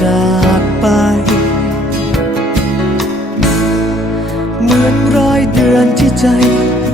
จากไป เหมือนรอยเดือนที่ใจ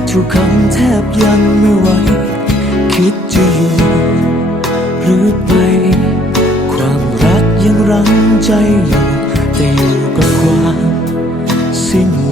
ทุกคำแทบยังไม่ไหว คิดจะอยู่หรือไป ความรักยังรั้งใจอยู่ แต่อยู่กับความสิ้น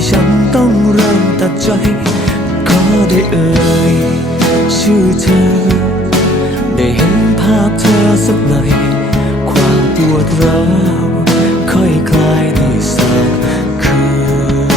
ที่ฉันต้องเริ่มตัดใจ ขอได้เอ่ยชื่อเธอ ได้เห็นภาพเธอสักหน่อย ความปวดร้าวค่อยคลายในสักคืน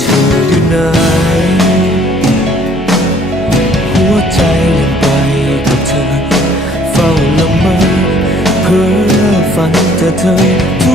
เธออยู่ไหนหัวใจยังไปกับเธอ เฝ้าละเมอเพ้อฝันแต่เธอ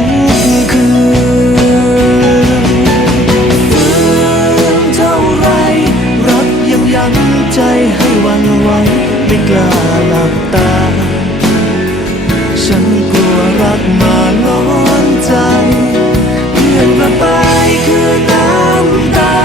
ไม่กล้าหลับตา ฉันกลัวรักมาล้อนใจเพื่อนระบายคือน้ำตา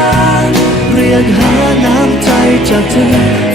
เรียกหาน้ำใจจากเธอ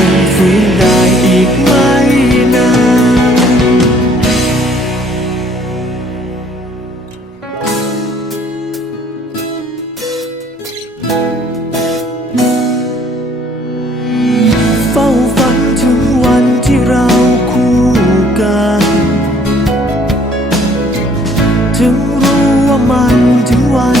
ถึงรู้ว่ามันถึงวัน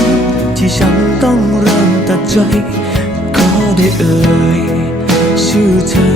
ที่ฉันต้องเริ่มตัดใจขอได้เอ่ยชื่อเธอ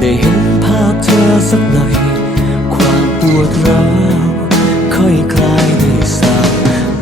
ได้เห็นภาพเธอสักหน่อย ความปวดร้าวค่อยคลายในสัก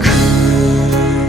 คืน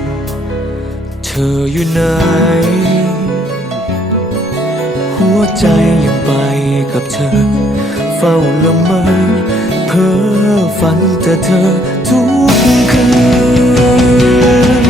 เธออยู่ไหน หัวใจยังไปกับเธอ เฝ้าละเมอเพ้อฝันแต่เธอ ทุกคืน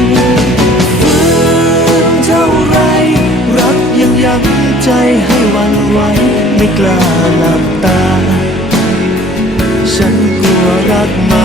ฝืนเท่าไร รักยังยั้งใจให้วันไหวไม่กล้าหลับตา ฉันกลัวรักมา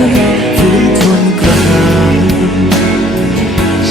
จากเธอฝืนทนกระหาย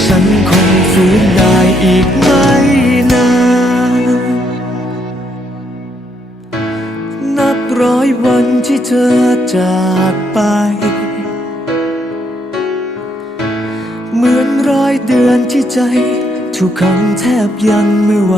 ฉันคงฝืนได้อีกไม่นานนับร้อยวันที่เธอจากไป เหมือนร้อยเดือนที่ใจ ทุกคำแทบยังไม่ไหว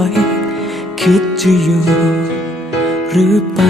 คิดจะอยู่หรือไป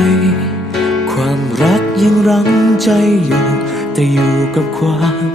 ความรักยังรั้งใจอยู่ แต่อยู่กับความ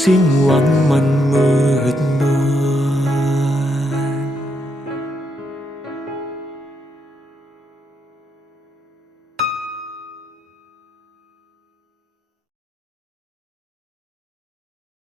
สิ้นหวังมันมืดมน